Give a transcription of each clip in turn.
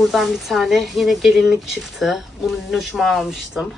Buradan bir tane yine gelinlik çıktı. Bunu Linoş'uma almıştım.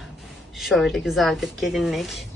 Şöyle güzel bir gelinlik.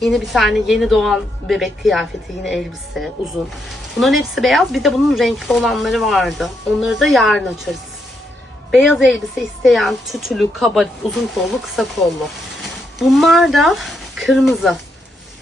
Yine bir tane yeni doğan bebek kıyafeti, yine elbise, uzun. Bunların hepsi beyaz. Bir de bunun renkli olanları vardı. Onları da yarın açarız. Beyaz elbise isteyen tütülü, kabarık, uzun kollu, kısa kollu. Bunlar da kırmızı.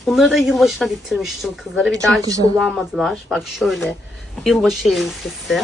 Bunları da yılbaşına bitirmiştim kızlara. Bir daha hiç güzel. kullanmadılar. Bak şöyle yılbaşı elbisesi.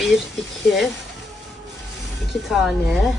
Bir, iki, iki tane,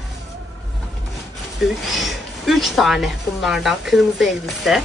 üç, üç tane bunlardan kırmızı elbise.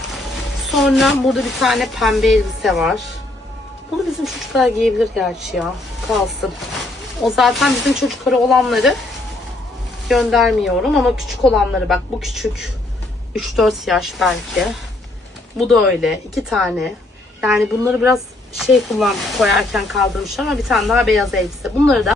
Sonra burada bir tane pembe elbise var. Bunu bizim çocuklar giyebilir gerçi ya. Kalsın. O zaten bizim çocuklara olanları göndermiyorum ama küçük olanları bak bu küçük 3-4 yaş belki. Bu da öyle. iki tane. Yani bunları biraz şey kullan koyarken kaldırmışlar ama bir tane daha beyaz elbise. Bunları da